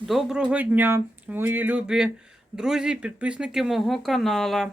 Доброго дня, мої любі друзі, підписники мого канала.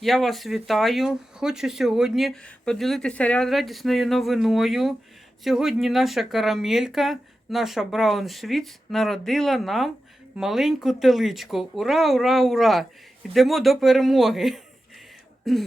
Я вас вітаю. Хочу сьогодні поділитися радісною новиною. Сьогодні наша карамелька, наша Браун Швіц народила нам маленьку теличку. Ура, ура, ура! Йдемо до перемоги.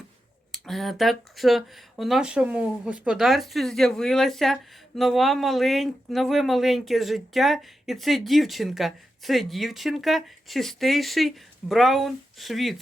Е, Так що у нашому господарстві з'явилася нова малень... нове маленьке життя. І це дівчинка. Це дівчинка, чистейший Браун Швіц.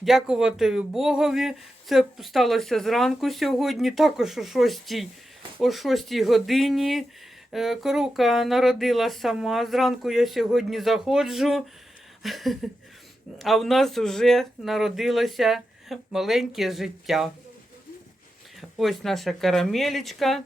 Дякувати Богові. Це сталося зранку сьогодні, також о 6, о 6 годині. Е, Коровка народила сама. Зранку я сьогодні заходжу, а в нас вже народилося маленьке життя. Ось наша карамелечка.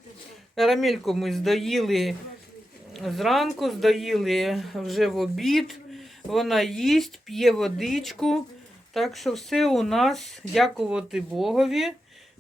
Карамельку ми здоїли зранку, здоїли вже в обід. Вона їсть, п'є водичку. Так що все у нас, дякувати Богові,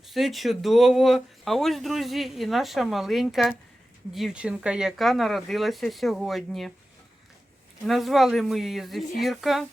все чудово. А ось, друзі, і наша маленька дівчинка, яка народилася сьогодні. Назвали ми її Зефірка.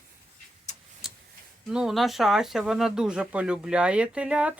Ну, наша Ася, вона дуже полюбляє телят.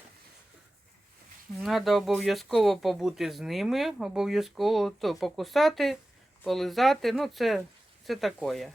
Треба обов'язково побути з ними, обов'язково то покусати, полизати. Ну, це, це таке.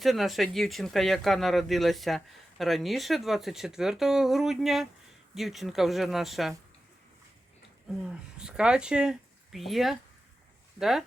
Це наша дівчинка, яка народилася раніше, 24 грудня. Дівчинка вже наша скаче, п'є. Да?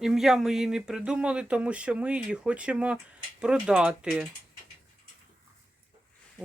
Ім'я ми її не придумали, тому що ми її хочемо продати.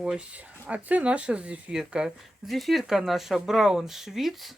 Ось. А це наша зефірка. Зефірка наша Браун Швіц.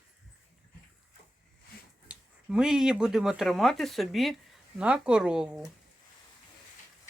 Ми її будемо тримати собі на корову.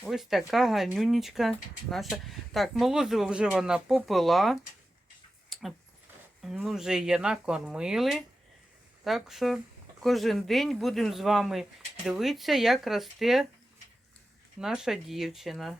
Ось така гарнюнечка наша. Так, молозиво вже вона попила. Ми вже її накормили. Так що кожен день будемо з вами дивитися, як росте наша дівчина.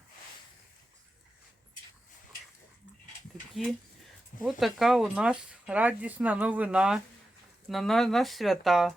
Такі. Ось така у нас радісна новина на, на, на свята.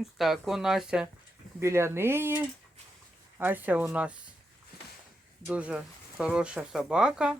Ось так, у Ася біля неї. Ася у нас дуже хороша собака.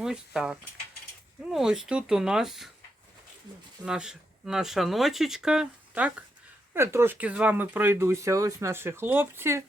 Ось так. Ну, ось тут у нас наш, наша ночечка. Так. Я трошки з вами пройдуся. Ось наші хлопці.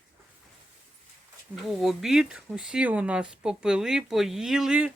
Був обід. Усі у нас попили, поїли.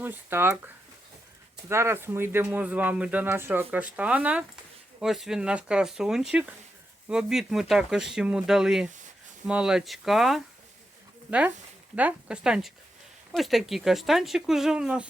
Ось так. Зараз ми йдемо з вами до нашого каштана. Ось він наш красунчик. В обід ми також йому дали молочка. Да? Да? Каштанчик. Ось такий каштанчик уже у нас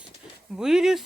виріс.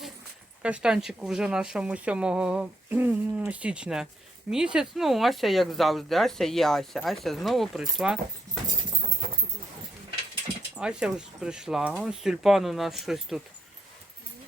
Каштанчику вже нашому 7 січня місяць. Ну, Ася, як завжди, Ася є Ася. Ася знову прийшла. Ася вже прийшла. Ось тюльпан у нас щось тут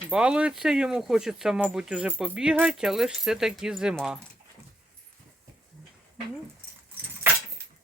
балується. Йому хочеться, мабуть, уже побігати, але ж все-таки зима.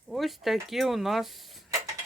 Ось такі у нас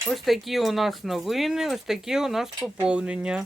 ось такі у нас новини, ось такі у нас поповнення.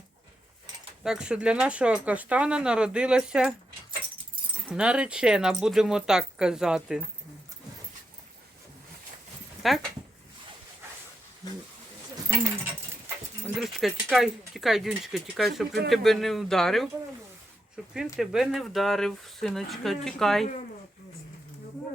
Так що для нашого каштана народилася наречена, будемо так казати. Так? Андрюшечка, тікай, тікай, Дюнечка, тікай, щоб він тебе не вдарив. Щоб він тебе не вдарив, синочка, тікай.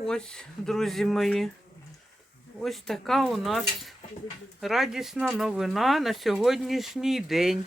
Ось, друзі мої. Ось така у нас радісна новина на сьогоднішній день.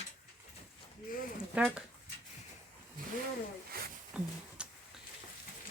Так.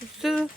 Все.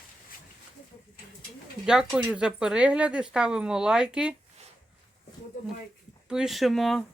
Дякую за перегляди. Ставимо лайки. Пишемо.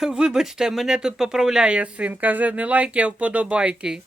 Вибачте, мене тут поправляє син. Каже, не лайки, а вподобайки.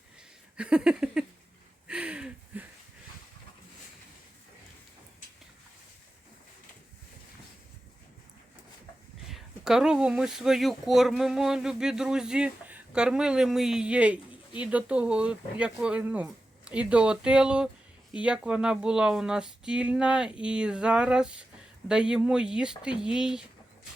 Корову ми свою кормимо, любі друзі. Кормили ми її і до того, як ну, і до отелу, і як вона була у нас стільна, і зараз даємо їсти їй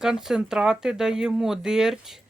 концентрати, даємо дерть.